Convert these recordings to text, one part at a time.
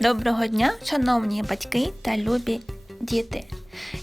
Доброго дня, шановні батьки та любі діти!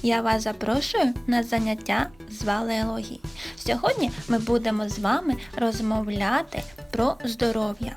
Я вас запрошую на заняття з валеології. Сьогодні ми будемо з вами розмовляти про здоров'я.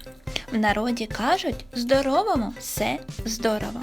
В народі кажуть, здоровому все здорово.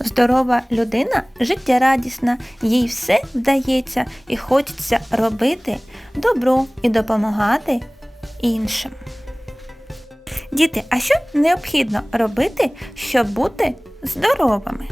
Здорова людина життєрадісна, їй все вдається і хочеться робити добро і допомагати іншим. Діти, а що необхідно робити, щоб бути здоровими?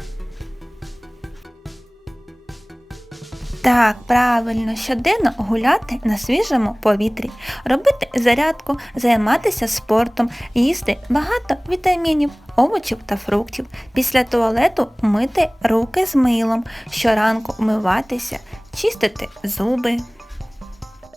Так, правильно, щоденно гуляти на свіжому повітрі, робити зарядку, займатися спортом, їсти багато вітамінів, овочів та фруктів. Після туалету мити руки з милом, щоранку вмиватися, чистити зуби.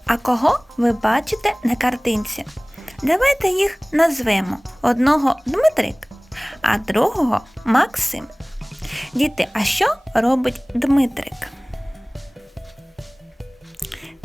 А кого ви бачите на картинці? Давайте їх назвемо. Одного Дмитрик, а другого Максим. Діти, а що робить Дмитрик?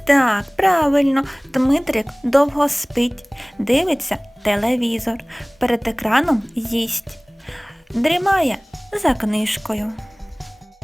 Так, правильно, Дмитрик довго спить, дивиться телевізор, перед екраном їсть, дрімає за книжкою.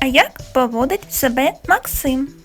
А як поводить себе Максим?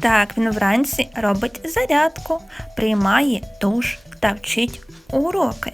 Так, він вранці робить зарядку, приймає душ та вчить уроки.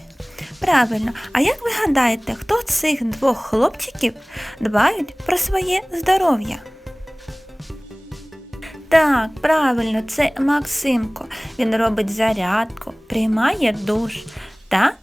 Правильно, а як ви гадаєте, хто цих двох хлопчиків дбають про своє здоров'я? Так, правильно, це Максимко. Він робить зарядку, приймає душ та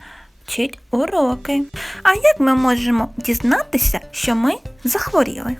вчить уроки. А як ми можемо дізнатися, що ми захворіли?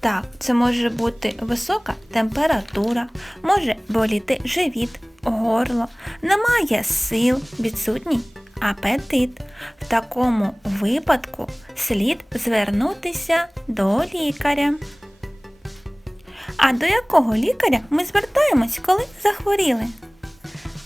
Так, це може бути висока температура, може боліти живіт, горло, немає сил, відсутній апетит. В такому випадку слід звернутися до лікаря. А до якого лікаря ми звертаємось, коли захворіли?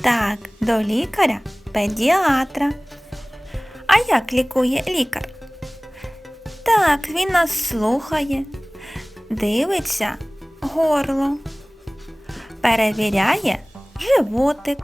Так, до лікаря педіатра. А як лікує лікар? Так, він нас слухає, дивиться горло, перевіряє животик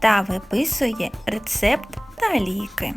та виписує рецепт та ліки.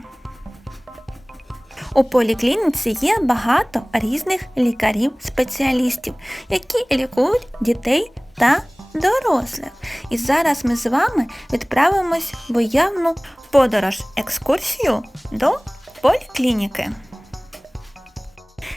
У поліклініці є багато різних лікарів-спеціалістів, які лікують дітей та дорослих. І зараз ми з вами відправимось в уявну подорож екскурсію до поліклініки.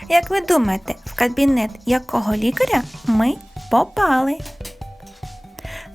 Як ви думаєте, в кабінет якого лікаря ми попали?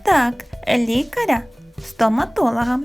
Так, лікаря стоматолога.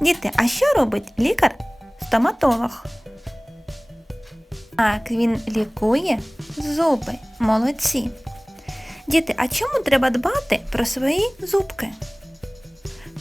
Діти, а що робить лікар-стоматолог? Так, він лікує зуби. Молодці. Діти, а чому треба дбати про свої зубки?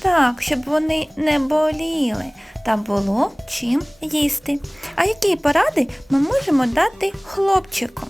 Так, щоб вони не боліли та було чим їсти. А які поради ми можемо дати хлопчику?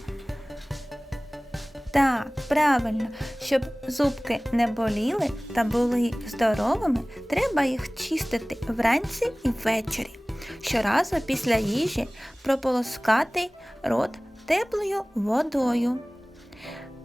Так, правильно, щоб зубки не боліли та були здоровими, треба їх чистити вранці і ввечері. Щоразу після їжі прополоскати рот теплою водою.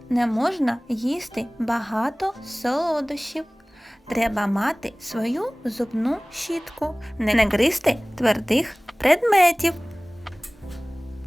Не можна їсти багато солодощів. Треба мати свою зубну щітку, не гризти твердих предметів.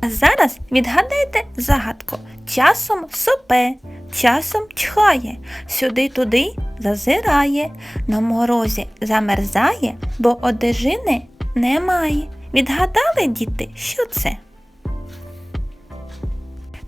А зараз відгадайте загадку. Часом сопе, часом чхає, сюди-туди зазирає, на морозі замерзає, бо одежини немає. Відгадали, діти, що це?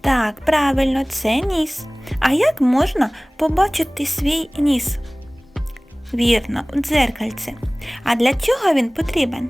Так, правильно, це ніс. А як можна побачити свій ніс? Вірно, у дзеркальці. А для чого він потрібен?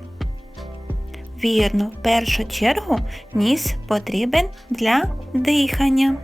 Вірно, в першу чергу ніс потрібен для дихання.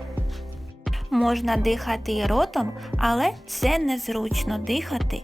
Можна дихати і ротом, але це незручно дихати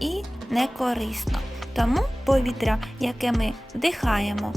і не корисно. Тому повітря, яке ми дихаємо,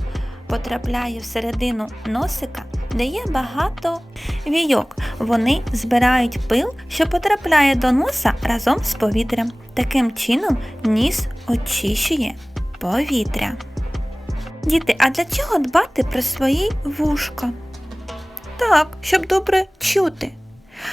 потрапляє всередину носика, де є багато війок. Вони збирають пил, що потрапляє до носа разом з повітрям. Таким чином ніс очищує повітря. Діти, а для чого дбати про свої вушка? Так, щоб добре чути.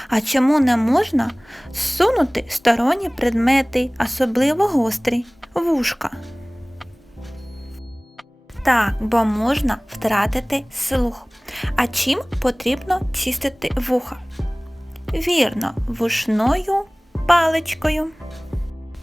А чому не можна зсунути сторонні предмети, особливо гострі, вушка? Так, бо можна втратити слух. А чим потрібно чистити вуха? Вірно, вушною паличкою.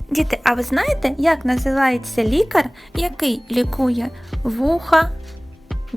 Діти, а ви знаєте, як називається лікар, який лікує вуха,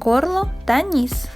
горло та ніс?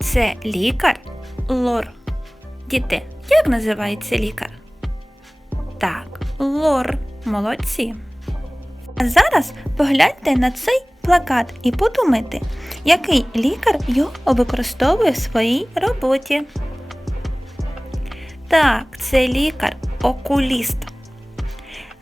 Це лікар лор. Діти, як називається лікар? Так, лор. Молодці. А зараз погляньте на цей плакат і подумайте, який лікар його використовує в своїй роботі. Так, це лікар-окуліст.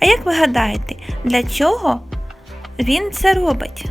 А як ви гадаєте, для чого він це робить?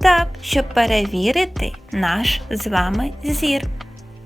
Так, щоб перевірити наш з вами зір.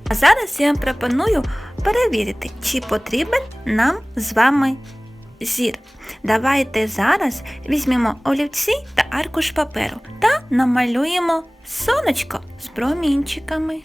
А зараз я вам пропоную перевірити, чи потрібен нам з вами зір. Давайте зараз візьмемо олівці та аркуш паперу та намалюємо сонечко з промінчиками.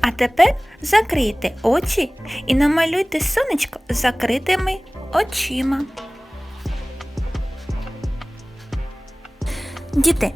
А тепер закрийте очі і намалюйте сонечко з закритими очима. Діти,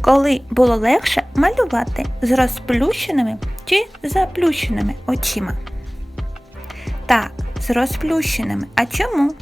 коли було легше малювати з розплющеними чи заплющеними очима? Так, з розплющеними. А чому?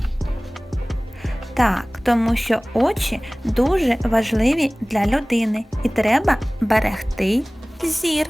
Так, тому що очі дуже важливі для людини і треба берегти зір.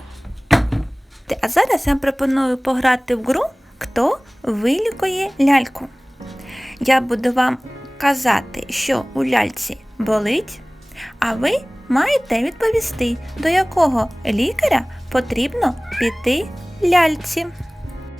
А зараз я пропоную пограти в гру Хто вилікує ляльку. Я буду вам казати, що у ляльці болить, а ви маєте відповісти, до якого лікаря потрібно піти ляльці.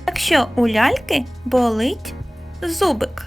Якщо у ляльки болить зубик.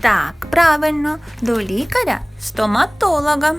Так, правильно, до лікаря стоматолога.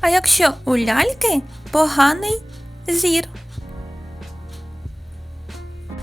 А якщо у ляльки поганий зір?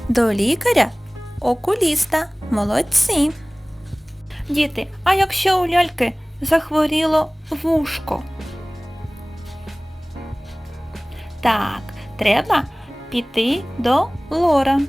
До лікаря окуліста. Молодці. Діти, а якщо у ляльки захворіло вушко? Так, треба піти до лора.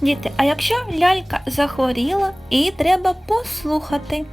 Діти, а якщо лялька захворіла і треба послухати?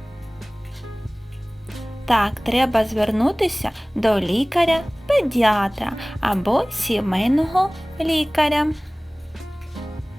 Так, треба звернутися до лікаря-педіатра або сімейного лікаря.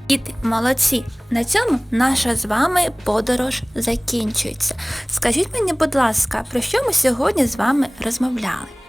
Діти, молодці! На цьому наша з вами подорож закінчується. Скажіть мені, будь ласка, про що ми сьогодні з вами розмовляли?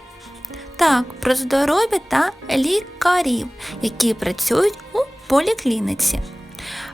Так, про здоров'я та лікарів, які працюють у поліклініці.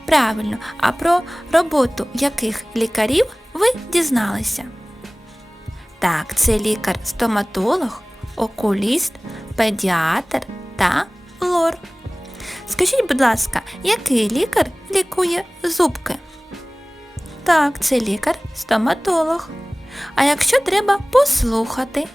Правильно, а про роботу яких лікарів ви дізналися? Так, це лікар-стоматолог, окуліст, педіатр та лор. Скажіть, будь ласка, який лікар лікує зубки? Так, це лікар-стоматолог. А якщо треба послухати?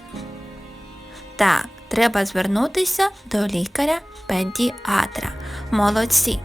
Так, треба звернутися до лікаря-педіатра. Молодці.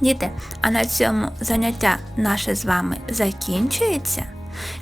Діти, а на цьому заняття наше з вами закінчується.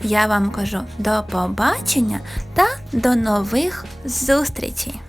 Я вам кажу до побачення та до нових зустрічей!